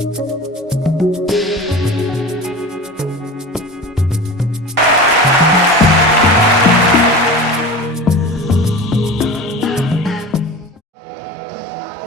Thank you.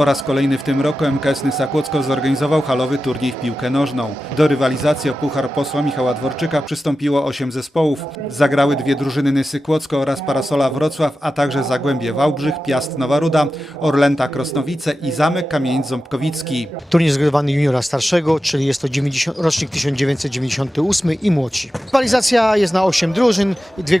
Po raz kolejny w tym roku MKS Nysa Kłodzko zorganizował halowy turniej w piłkę nożną. Do rywalizacji o puchar posła Michała Dworczyka przystąpiło 8 zespołów. Zagrały dwie drużyny Nysy Kłodzko oraz Parasola Wrocław, a także Zagłębie Wałbrzych, Piast Nowa Ruda, Orlęta Krosnowice i Zamek Kamienic Ząbkowicki. Turniej jest grywany juniora starszego, czyli jest to 90, rocznik 1998 i młodsi. Rywalizacja jest na 8 drużyn, dwie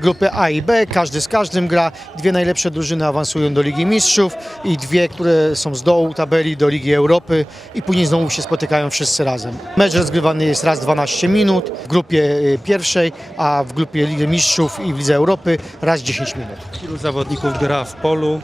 grupy A i B, każdy z każdym gra. Dwie najlepsze drużyny awansują do Ligi Mistrzów i dwie, które są z dołu tabeli do Ligi Europy i później znowu się spotykają wszyscy razem. Mecz rozgrywany jest raz 12 minut w grupie y, pierwszej, a w grupie Ligi Mistrzów i w Lidze Europy raz 10 minut. Ilu zawodników gra w polu?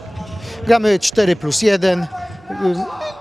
Gramy 4 plus 1.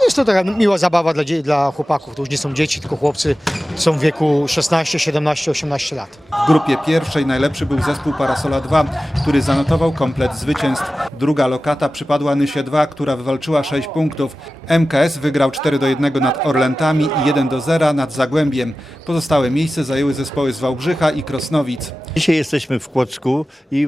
Jest to taka miła zabawa dla, dla chłopaków. To już nie są dzieci, tylko chłopcy są w wieku 16, 17, 18 lat. W grupie pierwszej najlepszy był zespół Parasola 2, który zanotował komplet zwycięstw. Druga lokata przypadła Nysie 2, która wywalczyła 6 punktów. MKS wygrał 4 do 1 nad Orlętami i 1 do 0 nad Zagłębiem. Pozostałe miejsce zajęły zespoły z Wałbrzycha i Krosnowic. Dzisiaj jesteśmy w Kłodzku i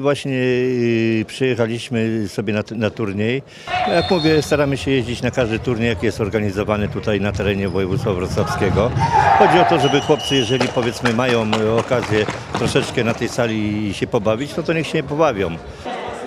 właśnie y, przyjechaliśmy sobie na, na turniej. Jak mówię, staramy się jeździć na każdy turniej, jaki jest organizowany tutaj na terenie województwa wrocławskiego. Chodzi o to, żeby chłopcy, jeżeli powiedzmy mają okazję troszeczkę na tej sali się pobawić, no to niech się nie pobawią.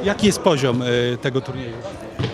Jaki jest poziom y, tego turnieju?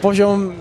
poziom,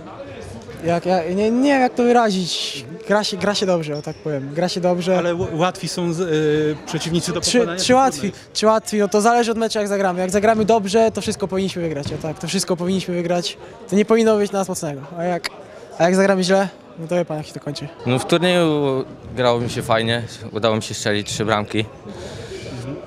jak, ja, nie, nie wiem jak to wyrazić, gra się, gra się dobrze, o tak powiem, gra się dobrze. Ale łatwi są z, y, przeciwnicy do Czy, pokonania? czy łatwi, czy łatwi, no to zależy od meczu jak zagramy. Jak zagramy dobrze, to wszystko powinniśmy wygrać, o tak, to wszystko powinniśmy wygrać. To nie powinno być na nas mocnego, a jak, a jak zagramy źle, no to wie pan jak się to kończy. No w turnieju grało mi się fajnie, udało mi się strzelić trzy bramki.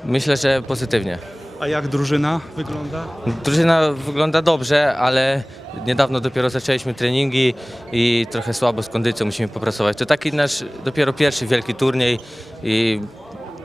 Myślę, że pozytywnie. A jak drużyna wygląda? Drużyna wygląda dobrze, ale niedawno dopiero zaczęliśmy treningi i trochę słabo z kondycją musimy popracować. To taki nasz dopiero pierwszy wielki turniej i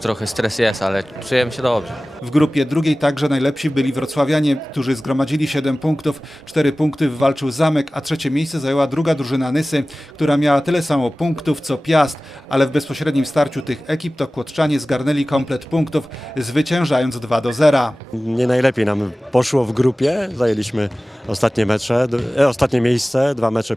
trochę stres jest, ale czujemy się dobrze. W grupie drugiej także najlepsi byli wrocławianie, którzy zgromadzili 7 punktów. 4 punkty wywalczył Zamek, a trzecie miejsce zajęła druga drużyna Nysy, która miała tyle samo punktów co Piast, ale w bezpośrednim starciu tych ekip to Kłodczanie zgarnęli komplet punktów, zwyciężając 2 do 0. nie najlepiej nam poszło w grupie. Zajęliśmy ostatnie mecze, e, ostatnie miejsce, dwa mecze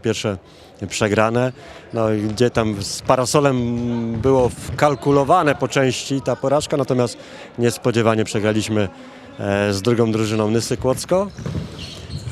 pierwsze przegrane. No, i gdzie tam z parasolem było wkalkulowane po części ta porażka, natomiast niespodziewanie przegraliśmy e, z drugą drużyną Nysy Kłodzko.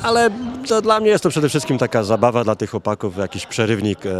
Ale to dla mnie jest to przede wszystkim taka zabawa dla tych chłopaków, jakiś przerywnik e,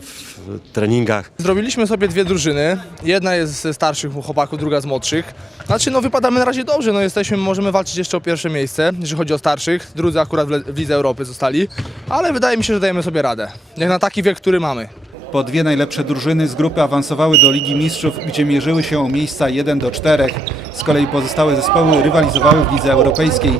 w treningach. Zrobiliśmy sobie dwie drużyny. Jedna jest ze starszych chłopaków, druga z młodszych. Znaczy, no wypadamy na razie dobrze. No jesteśmy, możemy walczyć jeszcze o pierwsze miejsce, jeżeli chodzi o starszych. Drudzy akurat w Lidze Europy zostali. Ale wydaje mi się, że dajemy sobie radę. Jak na taki wiek, który mamy. Po dwie najlepsze drużyny z grupy awansowały do Ligi Mistrzów, gdzie mierzyły się o miejsca 1 do 4. Z kolei pozostałe zespoły rywalizowały w Lidze Europejskiej.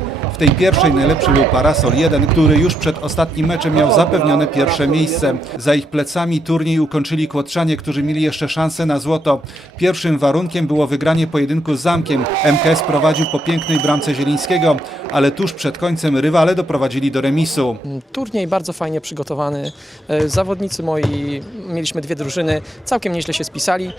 Tej pierwszej najlepszy był Parasol 1, który już przed ostatnim meczem miał zapewnione pierwsze miejsce. Za ich plecami turniej ukończyli Kłotrzanie, którzy mieli jeszcze szansę na złoto. Pierwszym warunkiem było wygranie pojedynku z Zamkiem. MKS prowadził po pięknej bramce Zielińskiego, ale tuż przed końcem rywale doprowadzili do remisu. Turniej bardzo fajnie przygotowany. E, Zawodnicy moi, mieliśmy dwie drużyny, całkiem nieźle się spisali.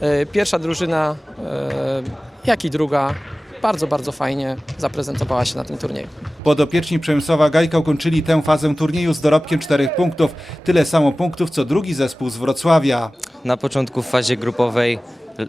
E, Pierwsza drużyna, e, jak i druga, bardzo, bardzo fajnie zaprezentowała się na tym turnieju. Podopieczni Przemysława Gajka ukończyli tę fazę turnieju z dorobkiem czterech punktów. Tyle samo punktów co drugi zespół z Wrocławia. Na początku w fazie grupowej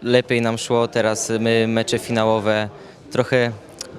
lepiej nam szło, teraz my mecze finałowe trochę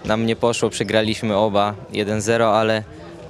nam nie poszło, przegraliśmy oba 1-0, ale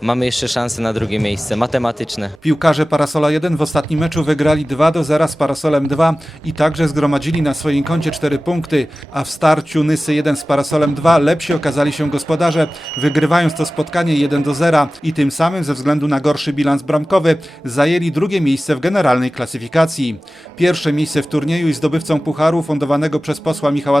mamy jeszcze szansę na drugie miejsce, matematyczne. Piłkarze Parasola 1 w ostatnim meczu wygrali 2 do 0 z Parasolem 2 i także zgromadzili na swoim koncie 4 punkty, a w starciu Nysy 1 z Parasolem 2 lepsi okazali się gospodarze, wygrywając to spotkanie 1 do 0 i tym samym ze względu na gorszy bilans bramkowy zajęli drugie miejsce w generalnej klasyfikacji. Pierwsze miejsce w turnieju i zdobywcą pucharu fundowanego przez posła Michała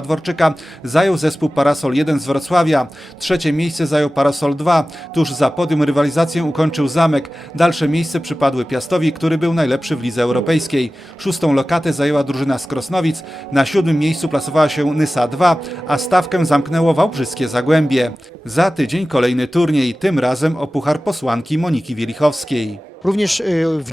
Dworczyka zajął zespół Parasol 1 z Wrocławia. Trzecie miejsce zajął Parasol 2. Tuż za podium rywalizację ukończył Zamek. Dalsze miejsce przypadły Piastowi, który był najlepszy w lidze europejskiej. Szóstą lokatę zajęła drużyna z Krosnowic. Na siódmym miejscu plasowała się Nysa 2, a stawkę zamknęło Wałbrzyskie Zagłębie. Za tydzień kolejny turniej, tym razem o puchar posłanki Moniki Wielichowskiej. Również y, w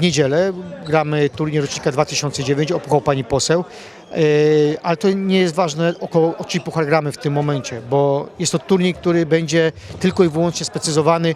niedzielę gramy turniej rocznika 2009, około pani poseł. Y, Ale to nie jest ważne, o czyj puchar gramy w tym momencie, bo jest to turniej, który będzie tylko i wyłącznie sprecyzowany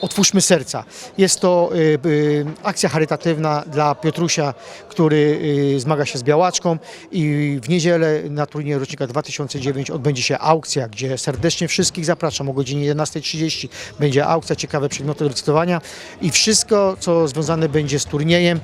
Otwórzmy serca. Jest to y, y, akcja charytatywna dla Piotrusia, który y, zmaga się z białaczką i w niedzielę na turnieju rocznika 2009 odbędzie się aukcja, gdzie serdecznie wszystkich zapraszam o godzinie 11.30. Będzie aukcja, ciekawe przedmioty do licytowania i wszystko, co związane będzie z turniejem,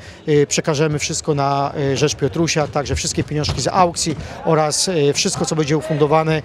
przekażemy wszystko na rzecz Piotrusia, także wszystkie pieniążki z aukcji oraz wszystko, co będzie ufundowane,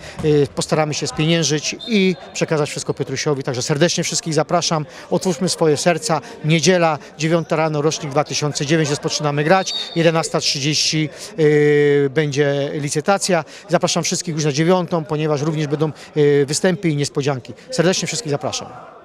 postaramy się spieniężyć i przekazać wszystko Piotrusiowi. Także serdecznie wszystkich zapraszam. Otwórzmy swoje serca. Niedziela, 9 rano, rocznik 2009, rozpoczynamy grać. 11.30 y, będzie licytacja. Zapraszam wszystkich już na 9, ponieważ również będą y, występy i niespodzianki. Serdecznie wszystkich zapraszam.